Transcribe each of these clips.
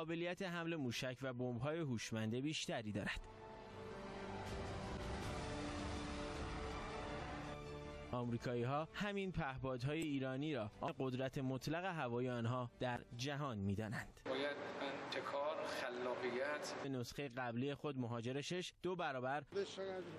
قابلیت حمل موشک و بمب‌های هوشمند بیشتری دارد. آمریکایی ها همین پهپادهای ایرانی را قدرت مطلق هوایی آنها در جهان می‌دانند. ابتکار خلاقیت. به نسخه قبلی خود مهاجر شش دو برابر.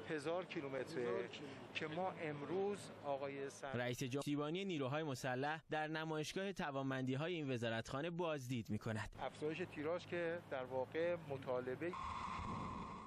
هزار کیلومتره که ما امروز آقای سر... رئیس جمهوری نیروهای مسلح در نمایشگاه توانمندی های این وزارتخانه بازدید می کند افزایش تیراژ که در واقع مطالبه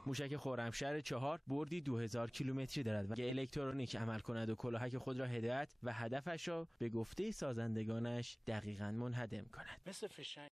موشک خرمشهر چهار بردی 2000 کیلومتری دارد و الکترونیک عمل کند و کلاهک خود را هدایت و هدفش را به گفته سازندگانش دقیقا منهدم کند. مثل فشنگ.